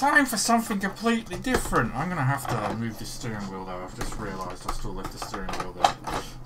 time for something completely different. I'm going to have to move this steering wheel though. I've just realised I still left the steering wheel there.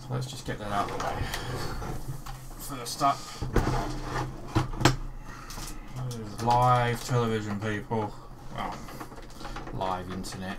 So let's just get that out of the way. First up, live television people. Well, live internet.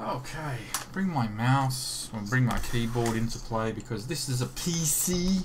Okay, bring my mouse, and bring my keyboard into play because this is a PC,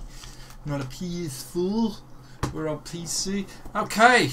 not a PS4. We're on PC. Okay,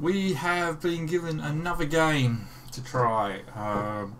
we have been given another game to try. Um,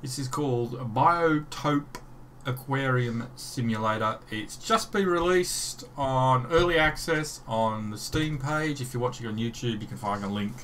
this is called Biotope Aquarium Simulator. It's just been released on early access on the Steam page. If you're watching on YouTube, you can find a link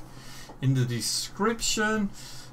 in the description.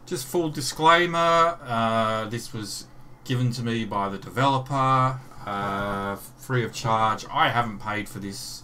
Just full disclaimer, uh, this was given to me by the developer, uh, free of charge. I haven't paid for this,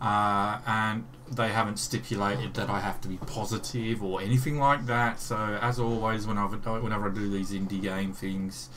uh, and they haven't stipulated that I have to be positive or anything like that. So, as always, whenever whenever I do these indie game things,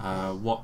uh, what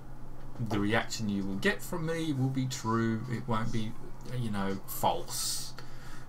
the reaction you will get from me will be true. It won't be, you know, false.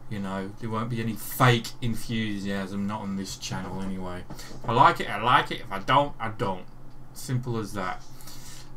You know, there won't be any fake enthusiasm, not on this channel anyway. If I like it, I like it. If I don't, I don't. Simple as that.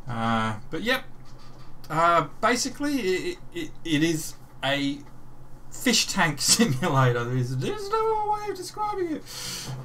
Uh, but yep, uh, basically it, it, it is a fish tank simulator. There's, there's no way of describing it.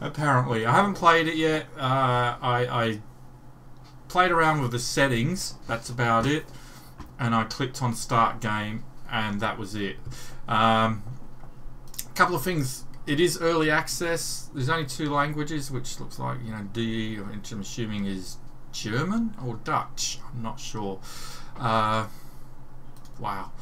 Apparently, I haven't played it yet. Uh, I, I played around with the settings. That's about it. And I clicked on start game, and that was it. Um, a couple of things. It is early access. There's only two languages, which looks like you know DE, which I'm assuming is German or Dutch. I'm not sure. Uh, wow.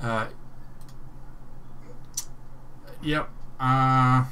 Uh, yep. Uh,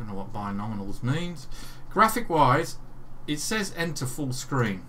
don't know what binominals means. Graphic wise, it says enter full screen,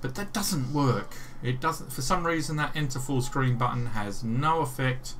but that doesn't work. It doesn't. For some reason, that enter full screen button has no effect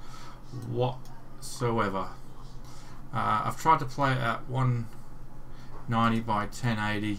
whatsoever. Uh, I've tried to play it at 190 by 1080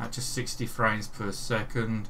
at just 60 frames per second.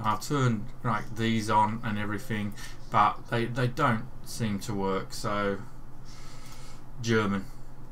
I've turned like these on and everything, but they, they don't seem to work. So German,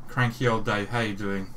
cranky old Dave, how you doing?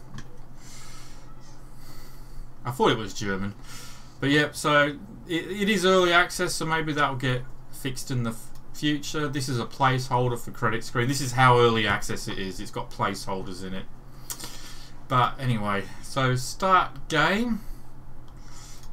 I thought it was German, but yep. So it, it is early access, so maybe that'll get fixed in the future. This is a placeholder for credit screen. This is how early access it is. It's got placeholders in it. But anyway, so start game.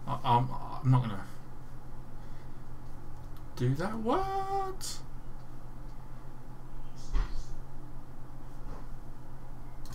I, I'm, I'm not gonna do that. What?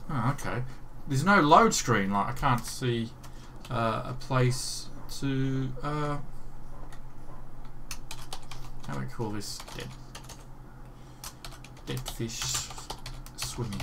Oh, okay. There's no load screen. Like I can't see uh, a place to. Uh, how do we call this? Dead. Dead fish swimming.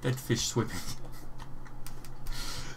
Dead fish swimming.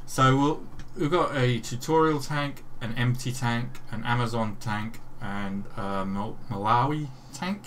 so we'll, we've got a tutorial tank, an empty tank, an Amazon tank, and a Malawi tank.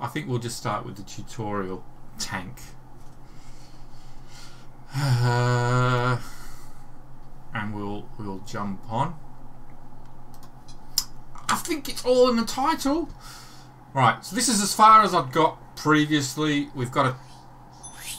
I think we'll just start with the tutorial tank. Uh, and we'll we'll jump on. I think it's all in the title. Right, so this is as far as I've got previously. We've got a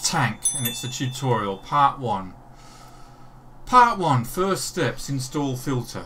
tank, and it's a tutorial, part one. Part one, first steps, install filter.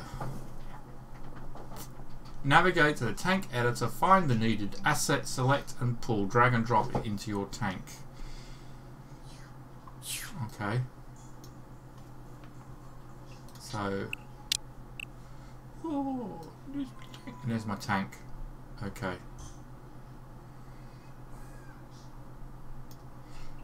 Navigate to the tank editor, find the needed asset, select and pull, drag and drop it into your tank. Okay. So, there's my tank. Okay.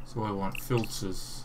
So I want filters.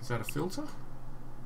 Is that a filter?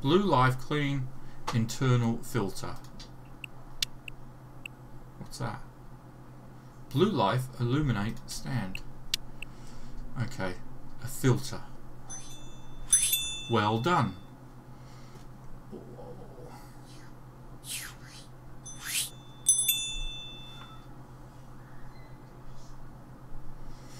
Blue Life Clean Internal Filter. What's that? Blue Life Illuminate Stand. Okay, a filter. Well done.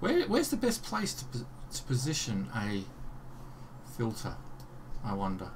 Where, where's the best place to, to position a filter, I wonder?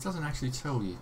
It doesn't actually tell you.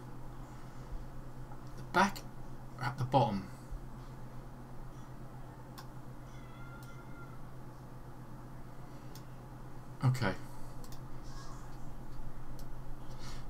The back at the bottom. Okay.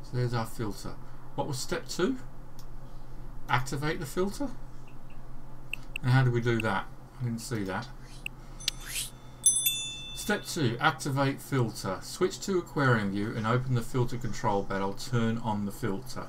So there's our filter. What was step two? Activate the filter? And how do we do that? I didn't see that. Step 2. Activate filter. Switch to aquarium view and open the filter control panel. Turn on the filter.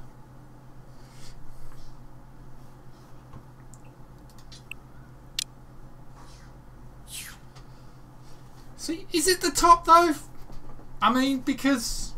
See, is it the top though? I mean, because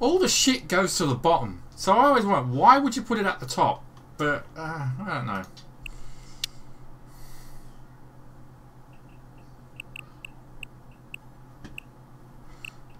all the shit goes to the bottom. So I always wonder, why would you put it at the top? But, uh, I don't know.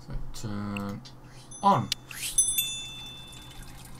So turn on.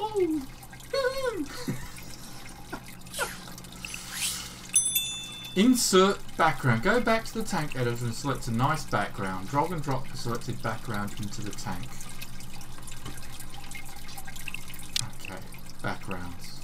Insert background. Go back to the tank editor and select a nice background. Drag and drop the selected background into the tank. Okay, backgrounds.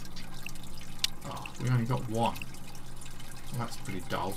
Oh, we only got one. Well, that's pretty dull.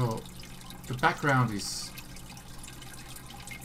Well, the background is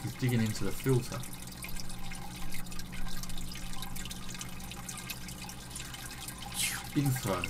is digging into the filter. Info.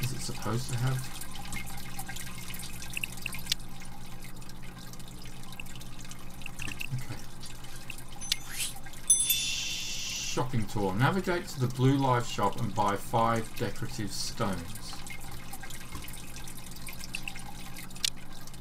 Is it supposed to have shopping tour. Navigate to the Blue Life shop and buy five decorative stones.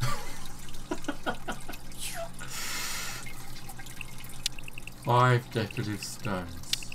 five decorative stones.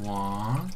One.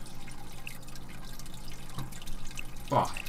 Five.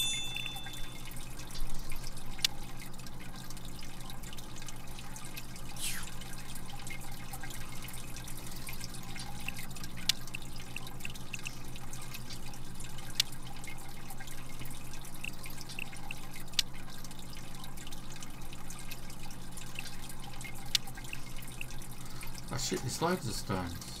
Oh shit, there's loads of stones.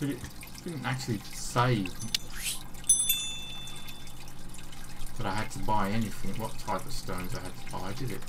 But it didn't actually say that I had to buy anything, what type of stones I had to buy, did it?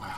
Wow.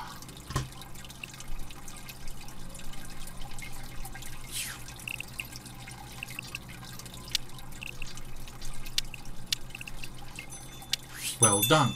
Well done.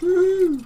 Woo!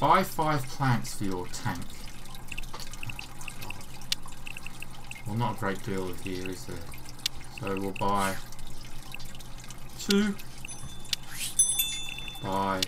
Buy five for your tank. Well, not a great deal of here, is there? So we'll buy two, buy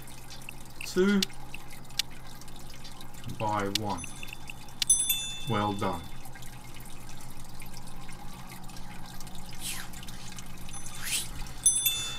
two, buy one. Well done.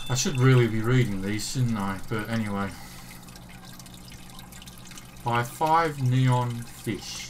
I should really be reading these, shouldn't I? But anyway. Buy five neon fish.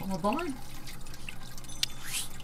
What am I buying?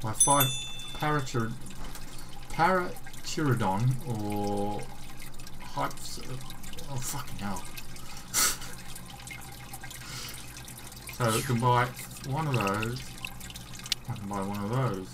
Buy five paratur or hypes. Oh fucking hell! So I can buy one of those. I can buy one of those.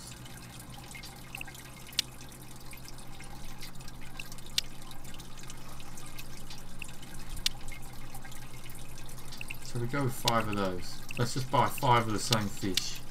So we go with five of those. Let's just buy five of the same fish.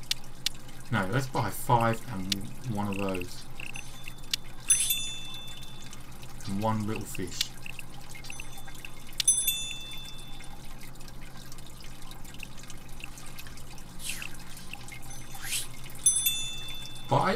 No, let's buy five and one of those. And one little fish.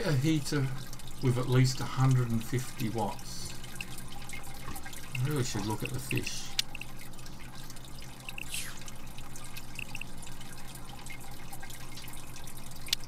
A heater with at least 150 watts. I really should look at the fish.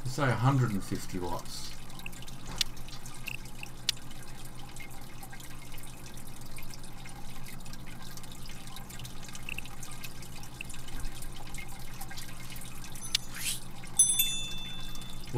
Say 150 watts.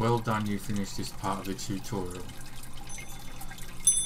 Well done, you finished this part of the tutorial.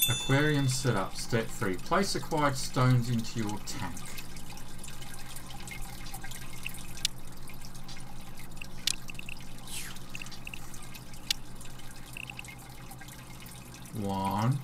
Aquarium setup, step 3. Place acquired stones into your tank. One,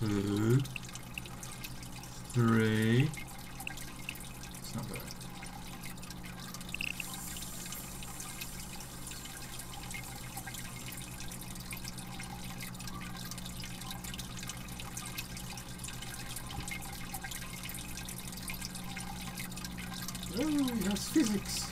two, three. It's not bad. Ooh, that's physics.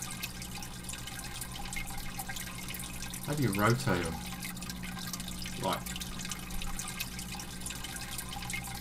How do you rotate them? Like.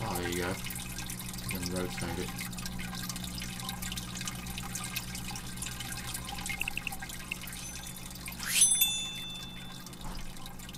Oh, there you go. You can rotate it.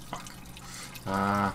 Fuck. Uh,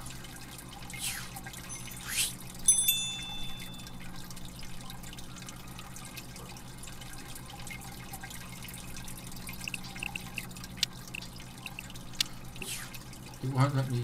it won't let me.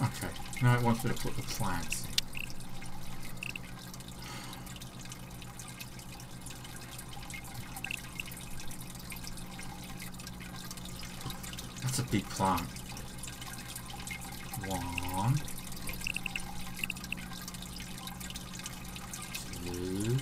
Okay, now it wants me to put the plants in. That's a big plant. One. Two.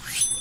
three.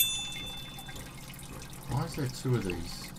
Why is there two of these?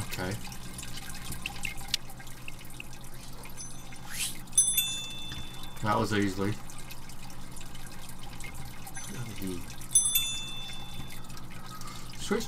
Okay. That was easily.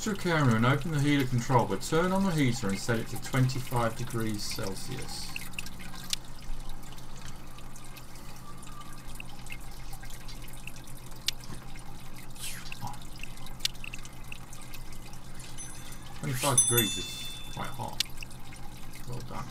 A camera and open the heater control, but turn on the heater and set it to 25 degrees Celsius. 25 degrees is quite hot. Well done.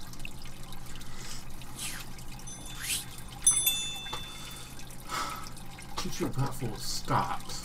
Tutorial platform start.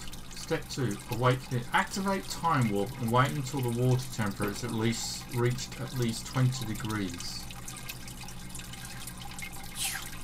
Step 2. Awaken it. Activate time warp and wait until the water temperature is at least reached at least 20 degrees.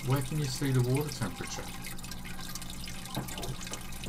Where can you see the water temperature?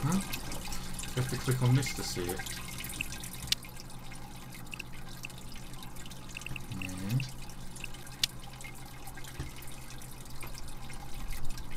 Huh? You have to click on this to see it. Yeah.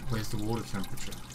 Where's the water temperature?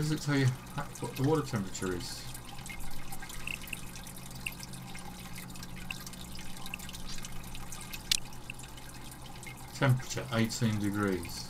Does it tell you what the water temperature is? Temperature 18 degrees.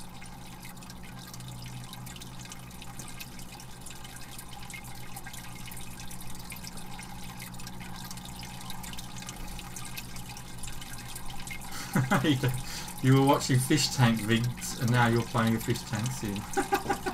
you, were watching fish tank vids, and now you're playing a fish tank sim.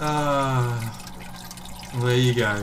uh, there you go.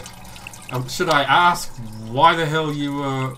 Um, should I ask why the hell you were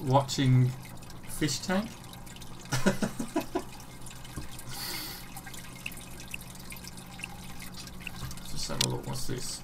watching Fish Tank? Just have a look. What's this?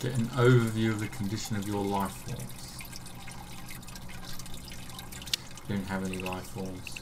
Get an overview of the condition of your life forms. You don't have any life forms.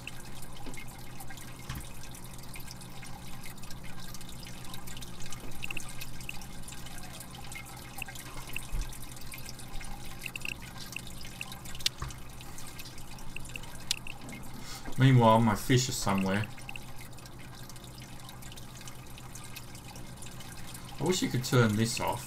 Meanwhile, my fish is somewhere. I wish you could turn this off.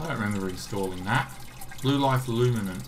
I don't remember installing that. Blue Life Luminant.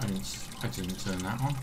I didn't, I didn't turn that on.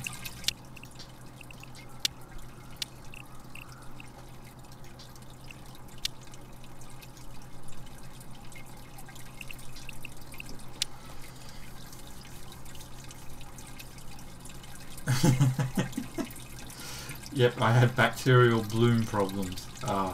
yep, I had bacterial bloom problems. Uh,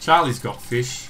Charlie's got fish.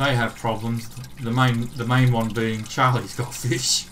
They have problems. The main the main one being Charlie's got fish.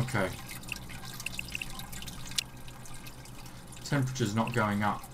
okay. Temperature's not going up.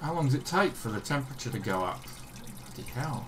How long does it take for the temperature to go up? Bloody hell.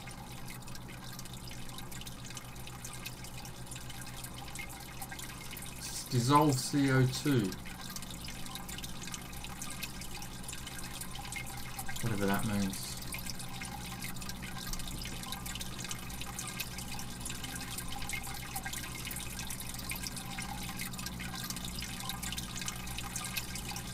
Dissolve CO2. Whatever that means.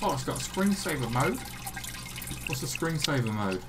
Oh, it's got a screensaver mode. What's the screensaver mode?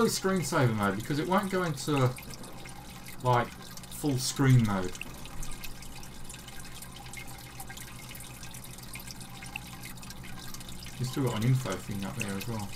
Not screensaver mode because it won't go into like full screen mode. You've still got an info thing up there as well.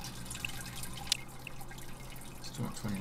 Still at 20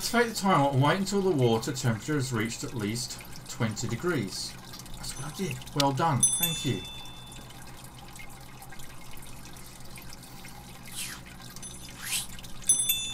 Activate the timer and wait until the water temperature has reached at least 20 degrees. That's what I did. Well done. Thank you.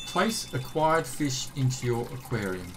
Place acquired fish into your aquarium.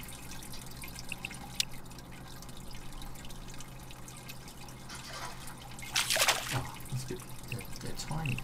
Oh, that's good. They're, they're tiny.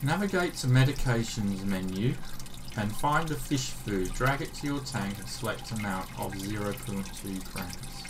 Navigate to medications menu and find the fish food. Drag it to your tank and select amount of 0.2 grams.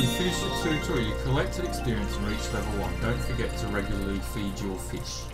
You finish the tutorial, you collected experience and reached level 1. Don't forget to regularly feed your fish.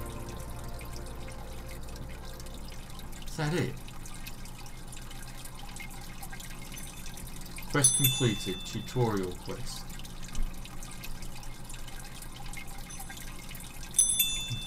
Is that it? Quest completed. Tutorial quest.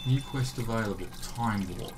New quest available. Time warp.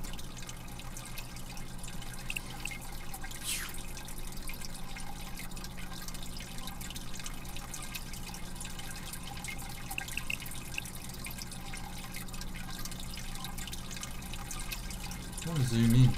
I want to zoom in.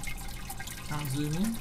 Can't zoom in?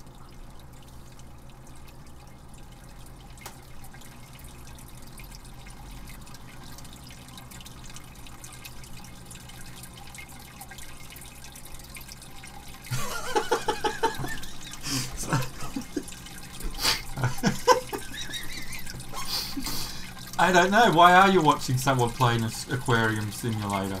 I don't know. Why are you watching someone playing an aquarium simulator?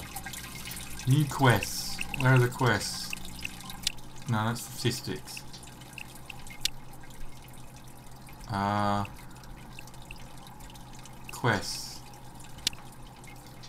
New quests. Where are the quests? No, that's statistics. Uh, quests.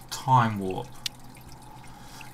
Time warp.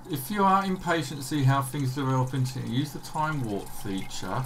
If you are impatient to see how things develop into use the time warp feature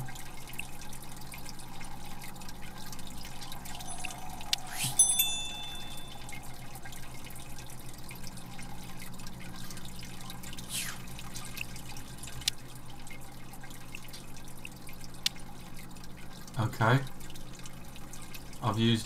Okay.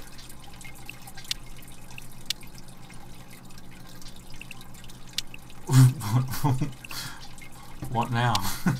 What now?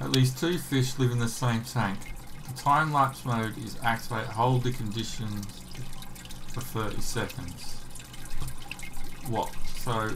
At least two fish live in the same tank. The time-lapse mode is activate, hold the conditions for 30 seconds. What? So...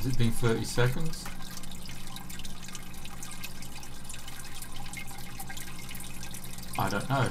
Has it been 30 seconds? I don't know.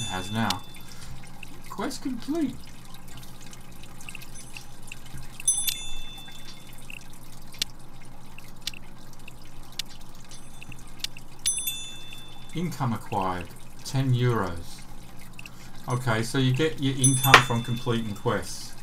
It has now. Quest complete. Income acquired. 10 euros. Okay, so you get your income from completing quests.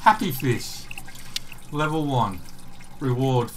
Happy Fish. Level 1. Reward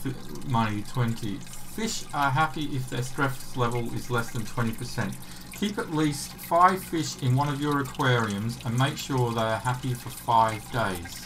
money 20. Fish are happy if their stress level is less than 20%. Keep at least 5 fish in one of your aquariums and make sure they are happy for 5 days.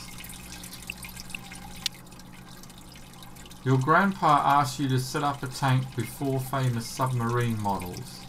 Your grandpa asked you to set up a tank with four famous submarine models.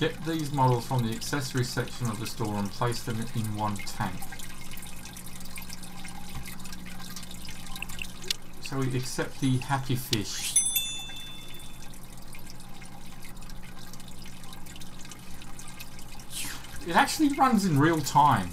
Get these models from the accessory section of the store and place them in one tank. So we accept the happy fish. It actually runs in real time.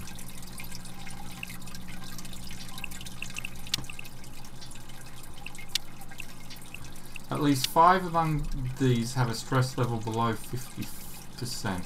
Least five among these have a stress level below 50%.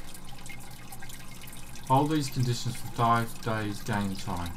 Hold these conditions for five days game time.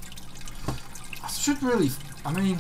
I should really, I mean,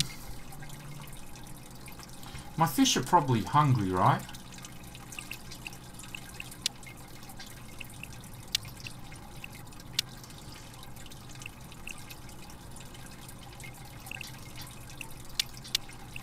my fish are probably hungry, right?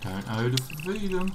Don't overfeed them.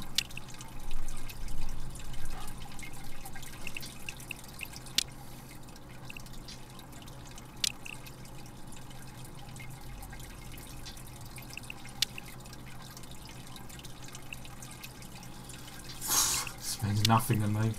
this means me.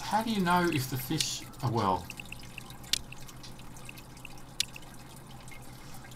How do you know if the fish are well?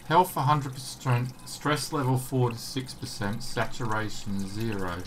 Health 100%, stress level 4 to 6%, saturation 0.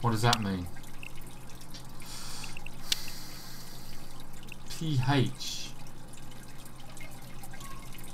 What does that mean? pH.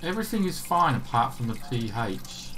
Everything is fine apart from the pH.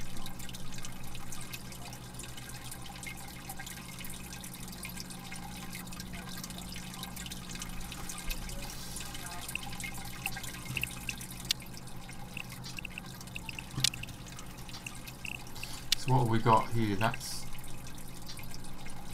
So what have we got here? That's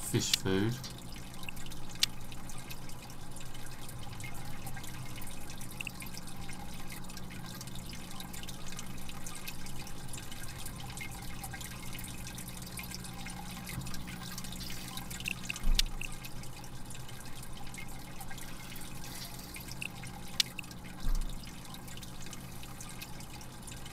fish food.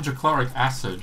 Hydrochloric acid.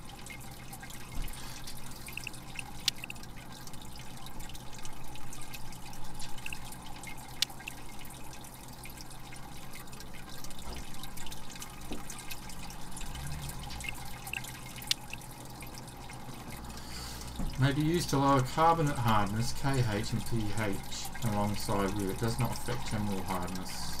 To lower carbonate hardness, KH and pH alongside with it. Does not affect general hardness.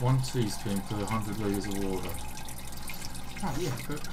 1 teaspoon per 100 litres of water. Oh yeah, but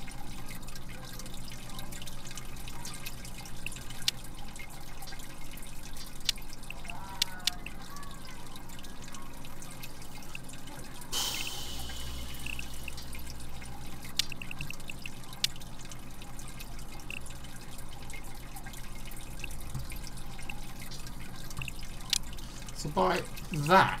So by that,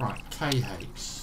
right, KH.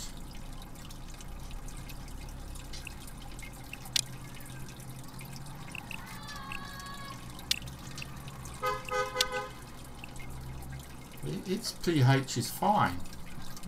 Its pH is fine.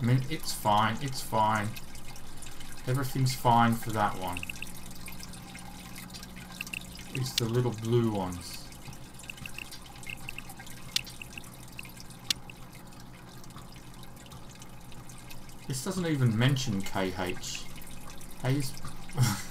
I mean, it's fine, it's fine. Everything's fine for that one. It's the little blue ones. This doesn't even mention KH. Hayes.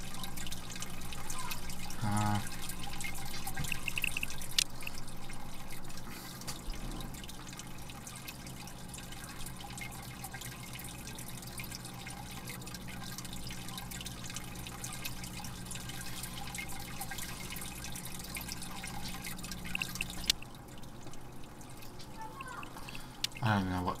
I don't even know what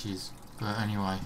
KH is, but anyway.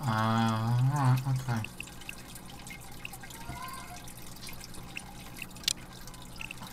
Uh, alright, okay.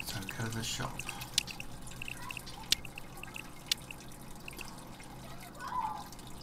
So go to the shop.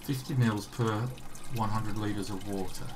Fifty mils per 100 litres of water.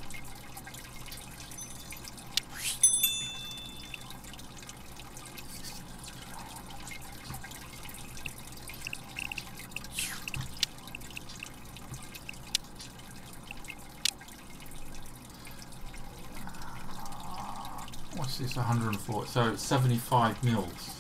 It's 104, so it's 75 mils.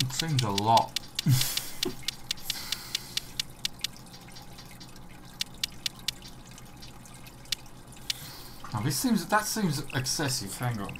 it seems a lot. Oh, this seems that seems excessive. Hang on.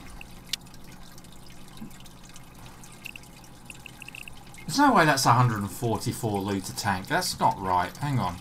There's no way that's a 144 litre tank. That's not right. Hang on.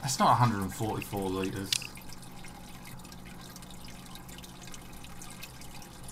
That's not 144 litres.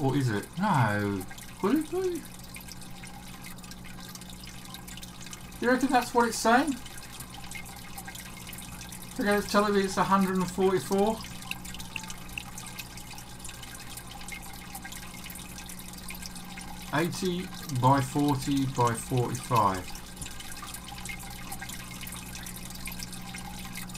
Or is it? No. Would it be? You reckon that's what it's saying? Okay, it's telling me it's 144. 80 by 40 by 45.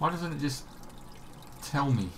Why doesn't it just tell me?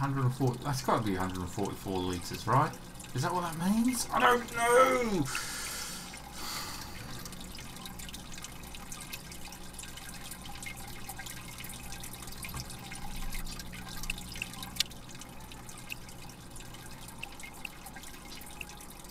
140, that's got to be 144 litres, right? Is that what that means? I don't know!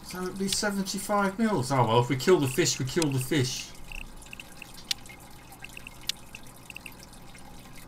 So it'd be 75 mils. Oh well, if we kill the fish, we kill the fish.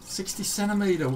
60 centimetre.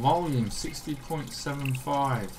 Volume 60.75.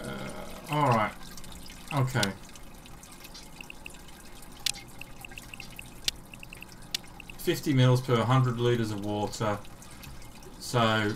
Uh, Alright. Okay. Fifty mils per hundred litres of water. So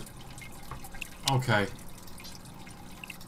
okay.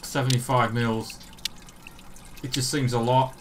Seventy-five mils. It just seems a lot.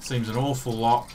Seems an awful lot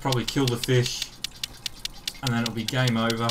probably kill the fish and then it'll be game over.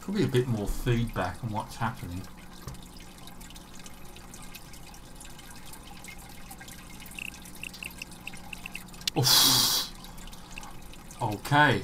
Probably a bit more feedback on what's happening. Oof. Okay.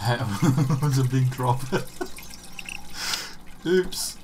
That was a big drop. Oops.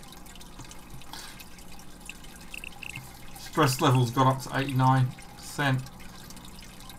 Stress levels got up to 89%.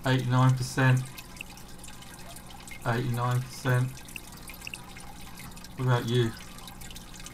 89%. 89%. What about you?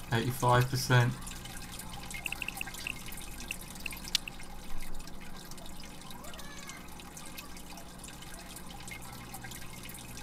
85%.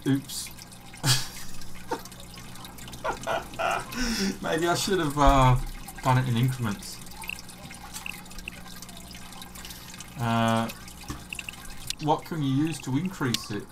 Oops. Maybe I should have uh, done it in increments. Uh, what can you use to increase it?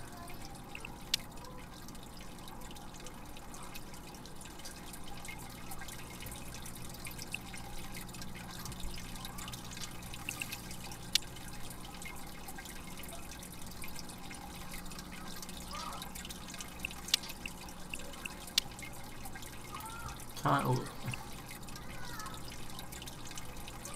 Title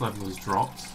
level has dropped.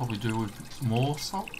probably do with more salt.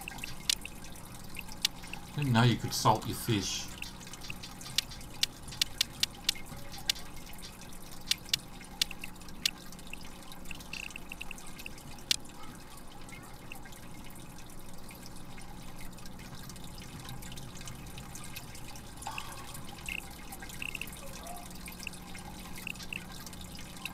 I didn't know you could salt your fish.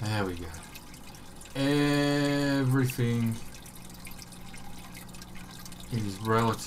There we go. Everything is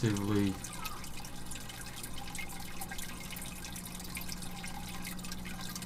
relatively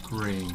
green.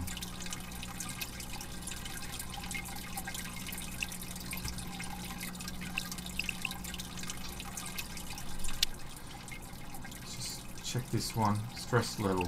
Let's just check this one, stress level.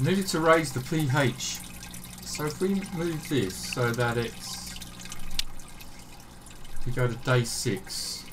Needed to raise the pH. So if we move this so that it's we go to day six.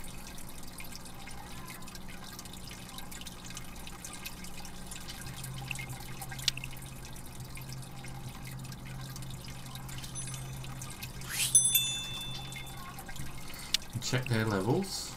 Check their levels.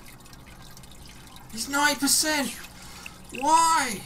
It's 90%! Why?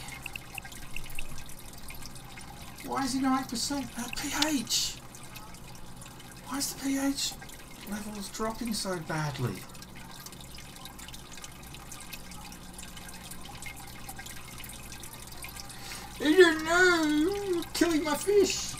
Why is he 9%? Uh, pH! Why is the pH levels dropping so badly? I don't know! Killing my fish!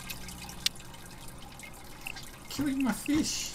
Killing my fish!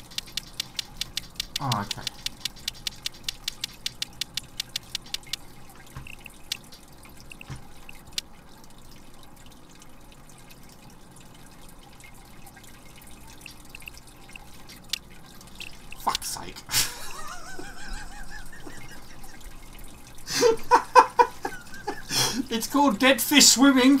It's called dead fish swimming.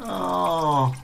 oh.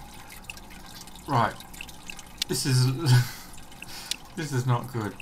Right. This is... This is not good.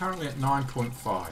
Currently at 9.5.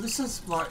This is like,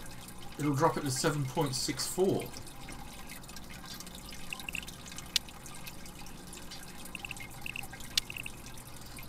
it'll drop it to 7.64.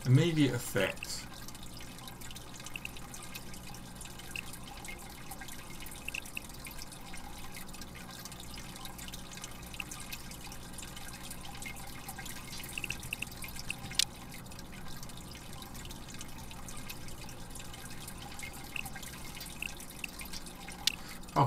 Immediate effect.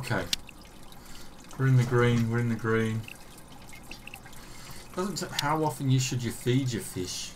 Okay. We're in the green, we're in the green. Doesn't how often you should you feed your fish?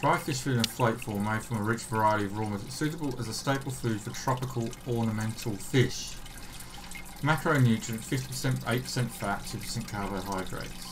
Dry fish food in a flake form made from a rich variety of raw materials, suitable as a staple food for tropical ornamental fish. Macronutrient 50%, 8% fat, 2% carbohydrates.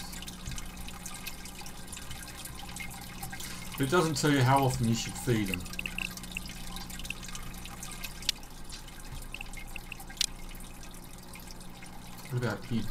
But it doesn't tell you how often you should feed them. What about he?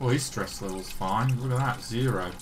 Well, his stress level's fine. Look at that, zero.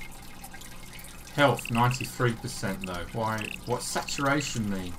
Health, 93% though. Why? What's saturation mean?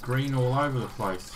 Green all over the place?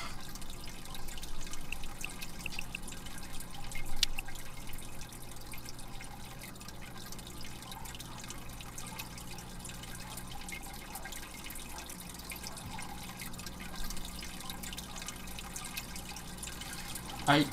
Eight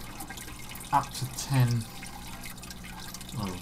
up to ten. Oh,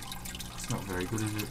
it's not very good, is it?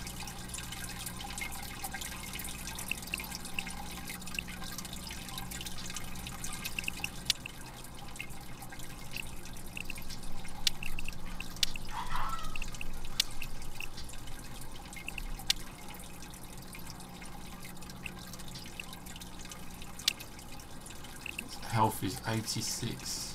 Health is 86.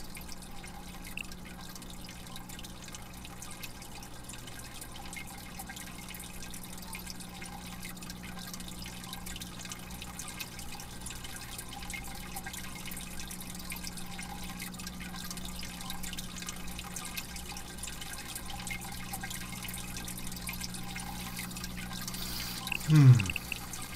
Hmm.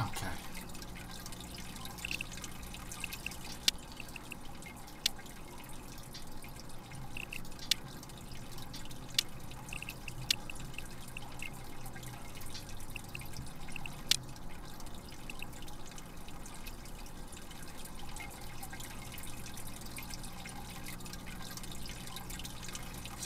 Okay.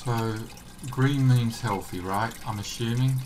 So, green means healthy, right? I'm assuming.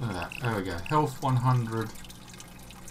Look at that. There we go. Health 100.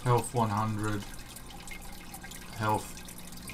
Health 100. Health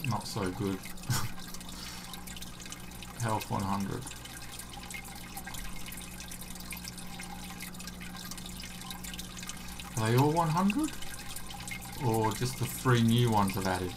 not so good. Health 100. Are they all 100? Or just the three new ones I've added?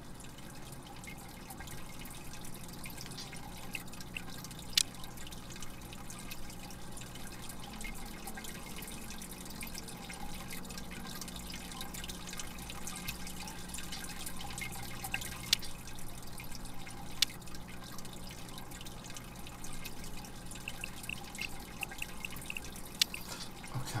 Okay.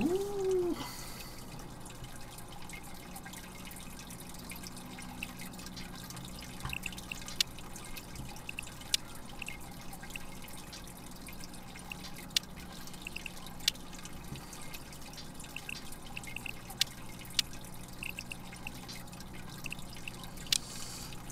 Ooh.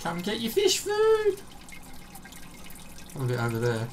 Come get your fish food! A little bit over there.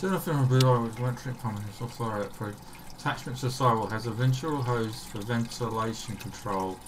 Internal film of Blue Life with electric pump is also approved. Attachment to the sidewall has a venturi hose for ventilation control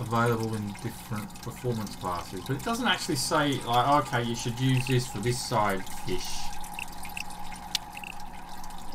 available in different performance classes. But it doesn't actually say, like, okay, you should use this for this side fish.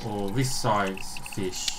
Or this size fish.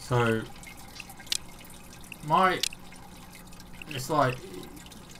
So, my it's like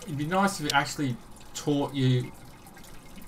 it'd be nice if it actually taught you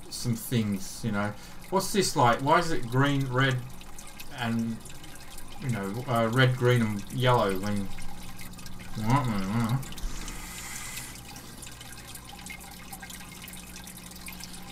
some things you know. What's this like why is it green red and you know uh, red green and yellow when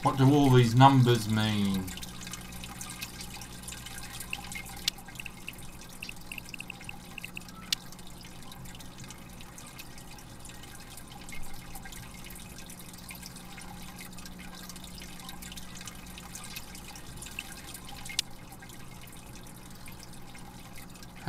what do all these numbers mean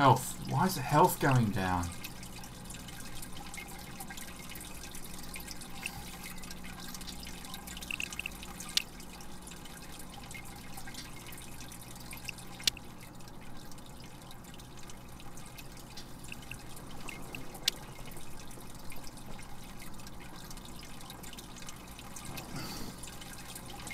Health. Why is the health going down?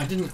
I didn't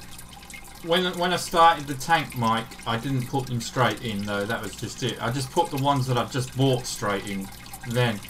when when I started the tank mic, I didn't put them straight in though. That was just it. I just put the ones that I've just bought straight in then.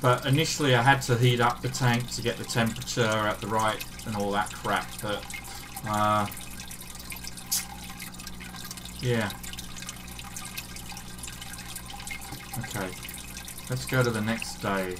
But initially, I had to heat up the tank to get the temperature at the right and all that crap. But uh, yeah. Okay. Let's go to the next day.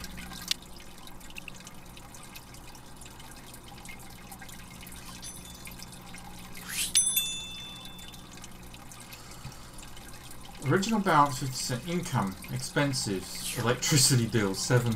Original balance 50% income, expenses, electricity bill 7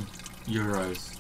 euros.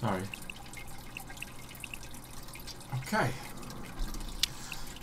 Sorry. Okay.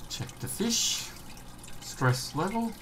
Check the fish. Stress level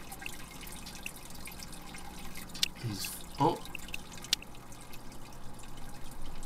is... Oh!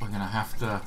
We're gonna have to...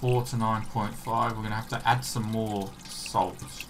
Four to nine point five. We're gonna have to add some more salt.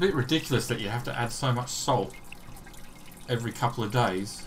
Bit ridiculous that you have to add so much salt every couple of days.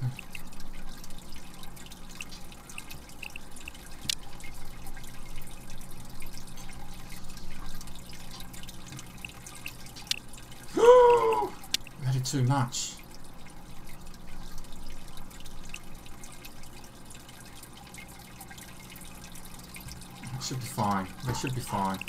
added too much. It should be fine. They should be fine.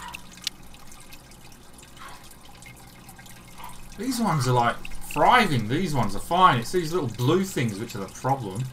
These ones are like thriving. These ones are fine. It's these little blue things which are the problem.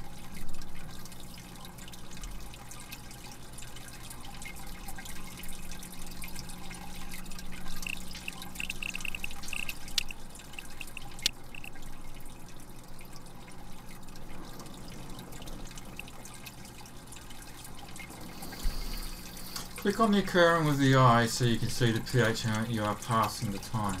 Click on the aquarium with the eye so you can see the pH and you are passing the time.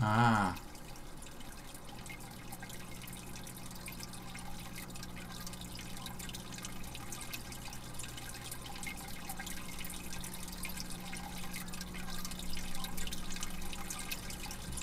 Ah.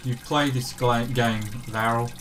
You play this game, Varel.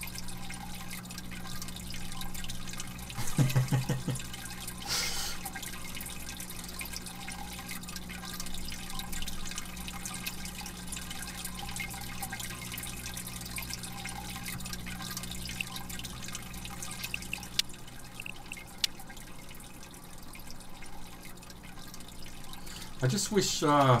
I wish uh,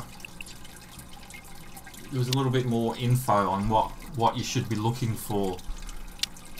there was a little bit more info on what what you should be looking for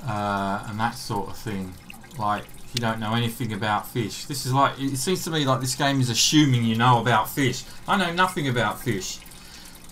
uh, and that sort of thing. Like if you don't know anything about fish, this is like it seems to me like this game is assuming you know about fish. I know nothing about fish,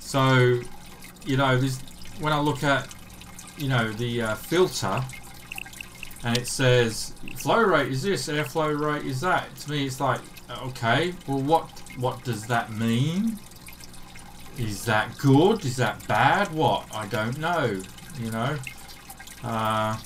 so you know there's when I look at you know the uh, filter and it says flow rate is this, airflow rate is that. To me, it's like okay, well what what does that mean? Is that good? Is that bad? What? I don't know. You know? Uh,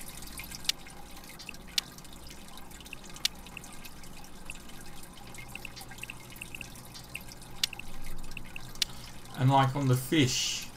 and like on the fish,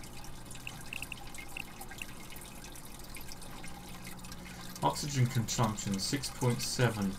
oxygen consumption 6.7,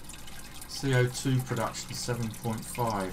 CO2 production 7.5.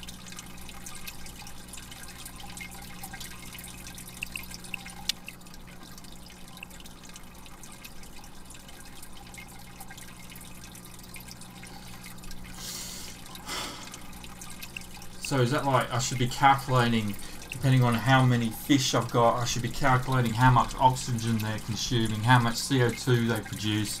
So is that like I should be calculating, depending on how many fish I've got, I should be calculating how much oxygen they're consuming, how much CO2 they produce,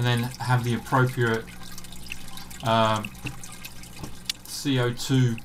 and then have the appropriate um, CO2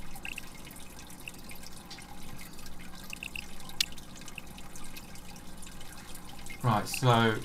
Right, so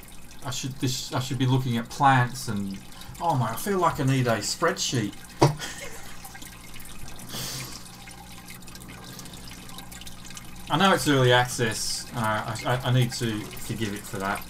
I should this I should be looking at plants and oh my I feel like I need a spreadsheet. I know it's early access. Uh, I, I, need to forgive it for that.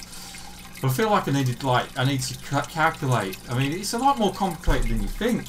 I feel like I needed, like, I need to calculate. I mean, it's a lot more complicated than you think.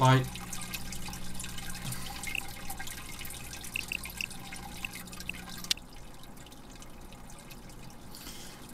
Like,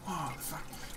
oh,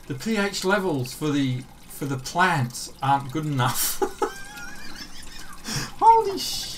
the pH levels for the for the plants aren't good enough. Holy shit!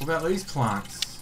What about these plants?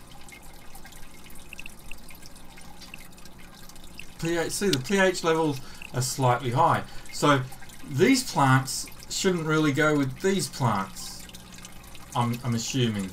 pH, see the pH levels are slightly high. So these plants shouldn't really go with these plants. I'm, I'm assuming.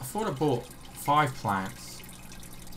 I thought I bought five plants.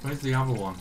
Where's the other one?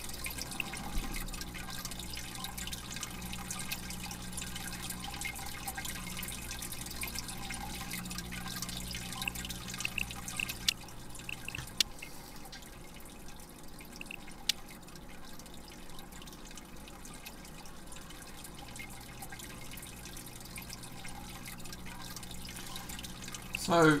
So,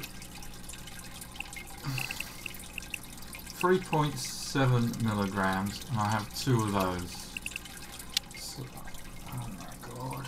3.7 milligrams, and I have two of those. So, oh my god.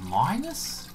Minus?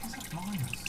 What's that minus?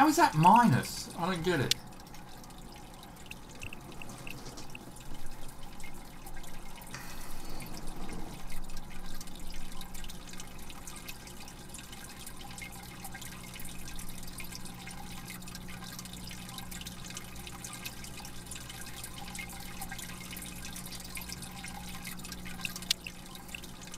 How is that minus? I don't get it.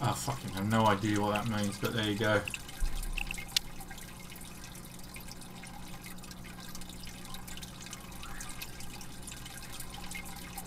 I fucking have no idea what that means, but there you go.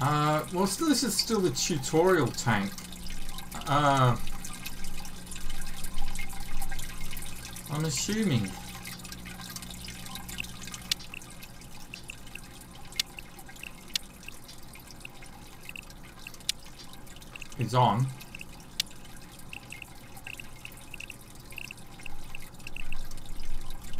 Uh, well, still, this is still the tutorial tank. Uh, I'm assuming. It's on.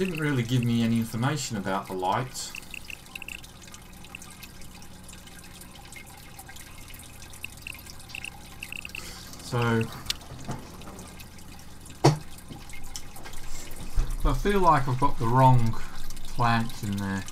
Didn't really give me any information about the lights. So I feel like I've got the wrong plants in there.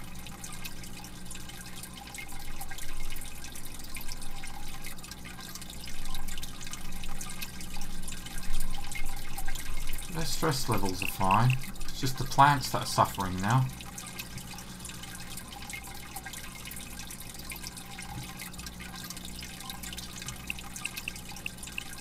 Their stress levels are fine. It's just the plants that are suffering now.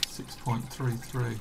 Six point three three.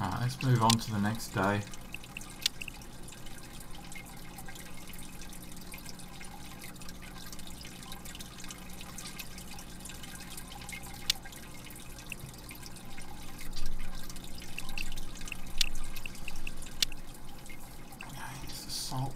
Alright, let's move on to the next day. Okay, it's the salt.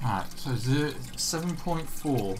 Alright, so zero, 7.4.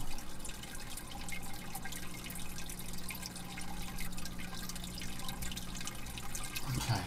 Okay.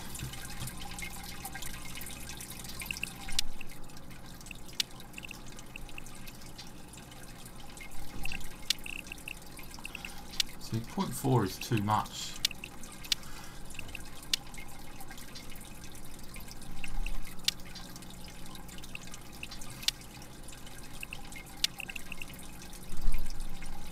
See, 0.4 is too much.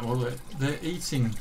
Alright, well they're, they're eating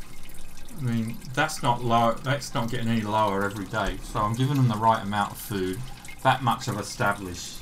I mean that's not low that's not getting any lower every day. So I'm giving them the right amount of food. That much I've established.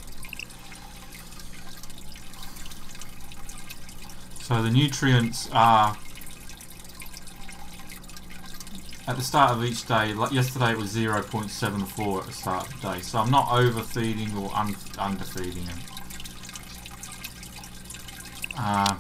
So the nutrients are at the start of each day, like yesterday it was 0.74 at the start of the day. So I'm not overfeeding or un underfeeding them. Uh,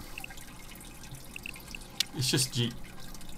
it's just you,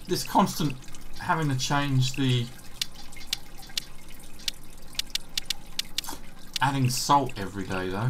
this constant having to change the adding salt every day though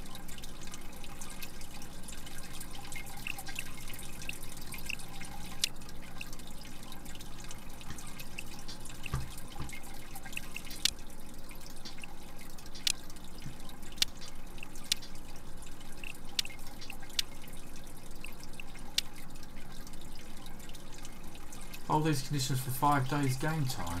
Hold these conditions for five days game time.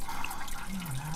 Hang on now.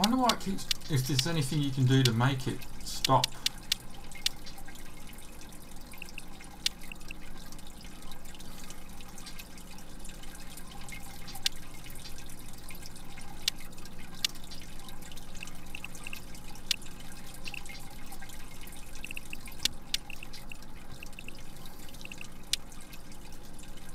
wonder why it If there's anything you can do to make it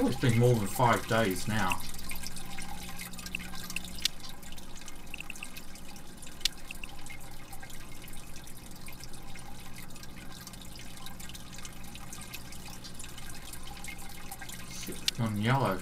It's been more than five days now. Shit, it's gone yellow.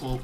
Well,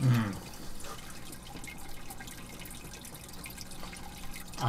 Hmm.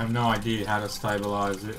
I have no idea how to stabilize it.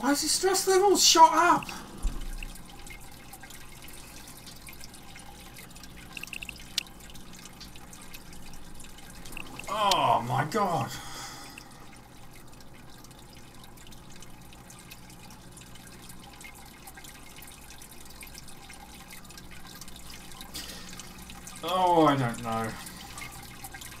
Why is his stress levels shot up?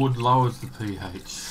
Wood lowers the pH.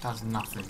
does nothing.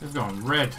They've gone red.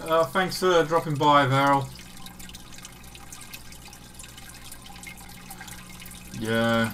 uh, thanks for dropping by, Varel. Yeah.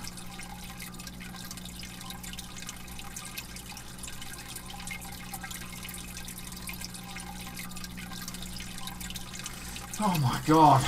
Oh my god.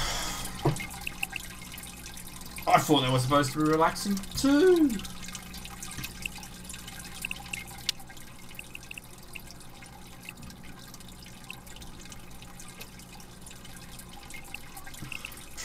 I thought they were supposed to be relaxing too.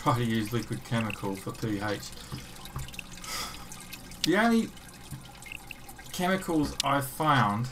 try to use liquid chemical for pH. The only chemicals I've found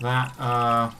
that uh,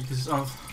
because of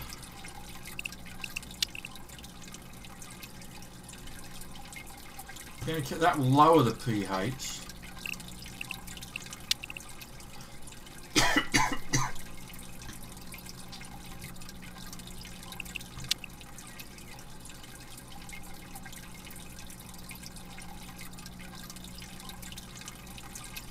that will lower the pH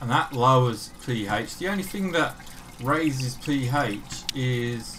and that lowers pH. The only thing that raises pH is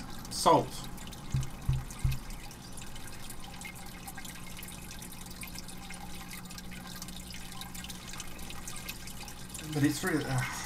salt. But it's really... Uh,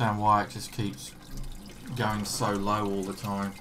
understand why it just keeps going so low all the time.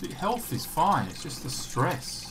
The health is fine, it's just the stress.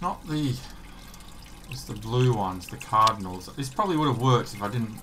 It's not the... It's the cardinals. This probably would have worked if I didn't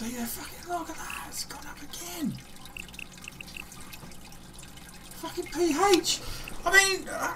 See, yeah, fucking look at that. It's gone up again. I mean, uh,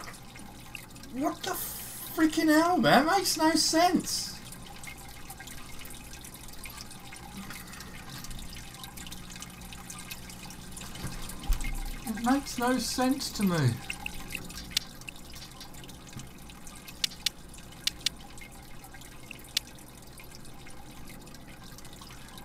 what the freaking hell, man? Makes no sense. It makes no sense to me.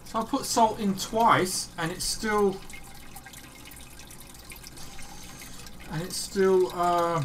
So I put salt in twice and it's still and it's still uh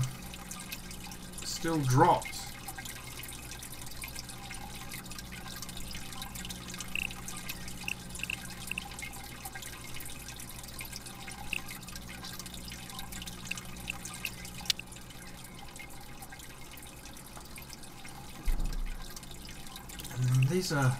still dropped. And these are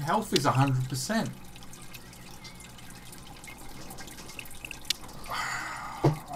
health is 100%.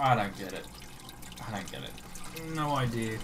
I don't get it. I don't get it. No idea.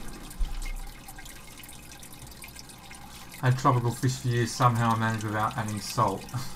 I Had tropical fish for years, somehow I managed without adding salt.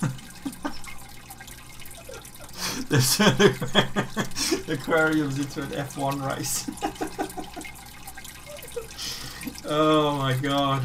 they aquariums into an F1 race. oh my god.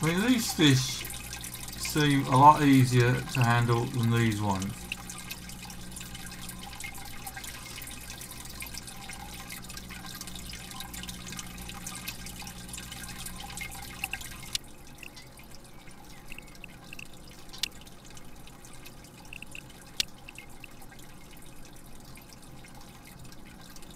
I mean, these fish seem a lot easier to handle than these ones.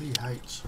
pH.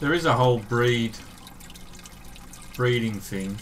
There is a whole breed breeding thing.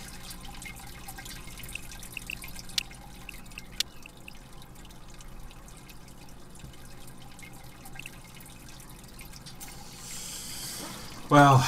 Well,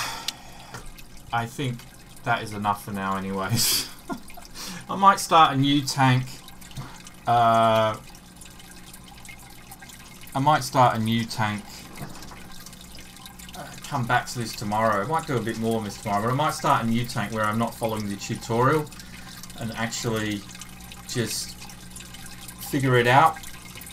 I think that is enough for now anyways. I might start a new tank. Uh, I might start a new tank. Uh, come back to this tomorrow. I might do a bit more on this tomorrow, but I might start a new tank where I'm not following the tutorial. and actually just figure it out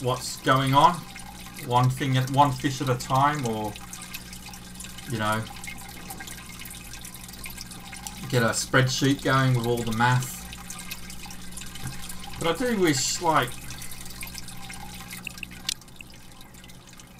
what's going on one thing at one fish at a time or you know get a spreadsheet going with all the math. But I do wish like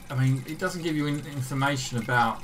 I mean it doesn't give you information about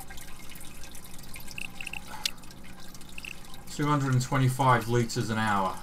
225 litres an hour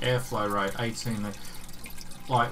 airflow rate 18 like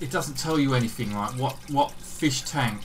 it doesn't tell you anything like what what fish tank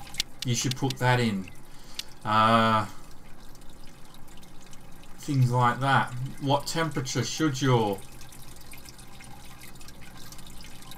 you should put that in. Uh, things like that. What temperature should your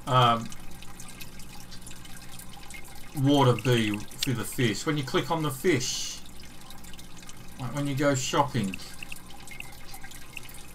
um, water be for the fish? When you click on the fish like when you go shopping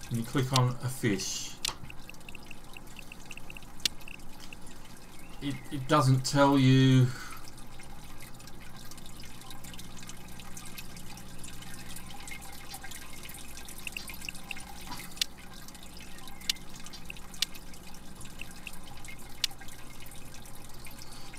and you click on a fish it, it doesn't tell you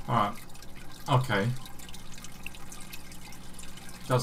Alright. Okay.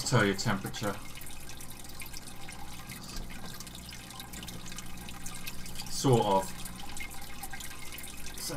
Tell you temperature. Sort of. So.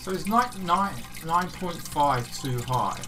So is 9.5 too high?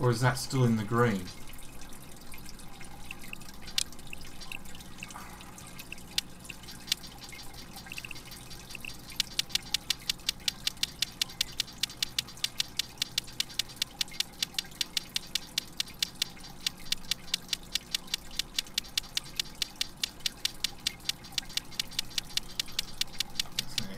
Or is that still in the green?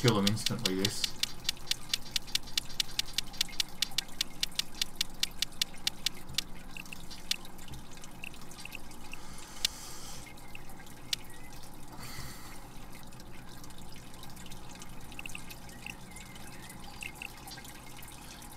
Kill them instantly, this.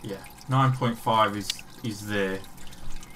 Yeah, 9.5 is is there.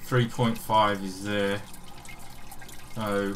3.5 is there. So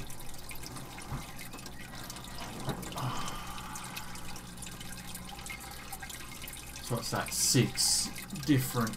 what's that? Six different.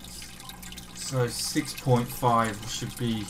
So 6.5 should be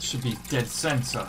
should be dead center.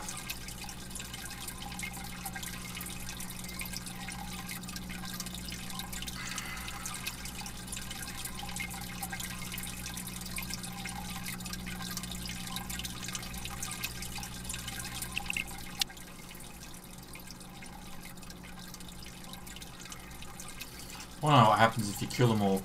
I don't know what happens if you kill them all.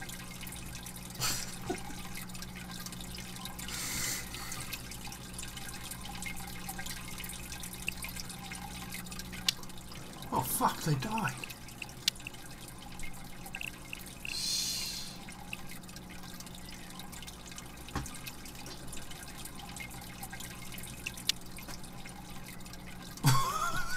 oh fuck, they died.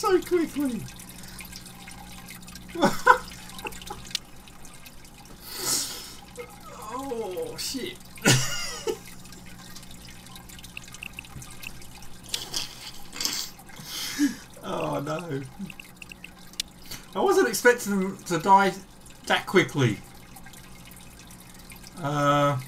so quickly. oh shit. oh no. I wasn't them to die that quickly. Uh,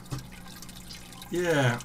yeah.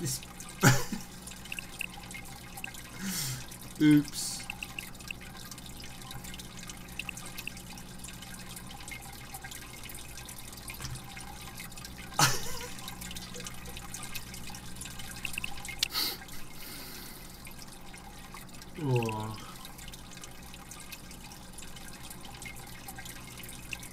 This. Oops. oh.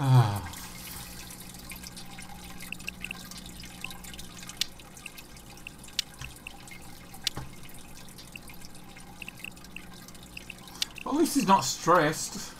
Ah. Well, at least he's not stressed.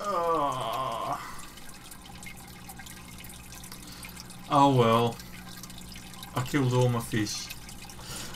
Ah. Oh well. I killed all my fish.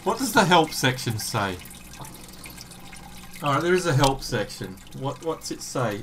What does the help section say? Alright, there is a help section. What what's it say?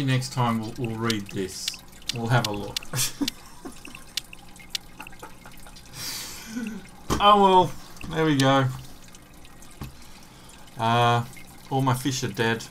Maybe next time we'll, we'll read this. We'll have a look. oh well, there we go. Uh, all my fish are dead.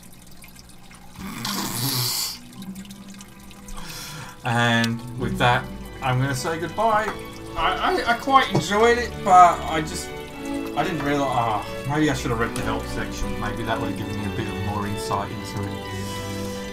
and with that, I'm going to say goodbye. I, I, I, quite enjoyed it, but I just I didn't realize. Ah, oh, maybe I should have read the help section. Maybe that would have given me a bit of more insight into it.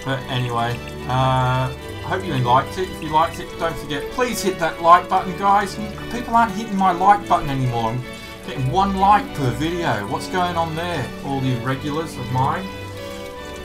But anyway, uh, I hope you liked it. If you liked it, don't forget, please hit that like button, guys. People aren't hitting my like button anymore. I'm getting one like per video. What's going on there? All the regulars of mine.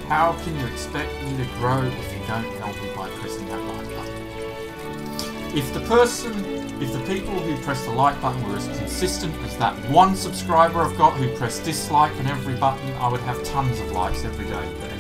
How can you expect me to grow if you don't help me by pressing that like button? If the person, if the people who press the like button were as consistent as that one subscriber I've got who pressed dislike on every button, I would have tons of likes every day.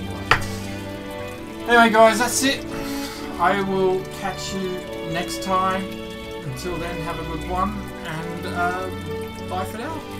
Anyway. Guys, that's it. I will catch you next time. Until then, have a good one, and uh, bye for now.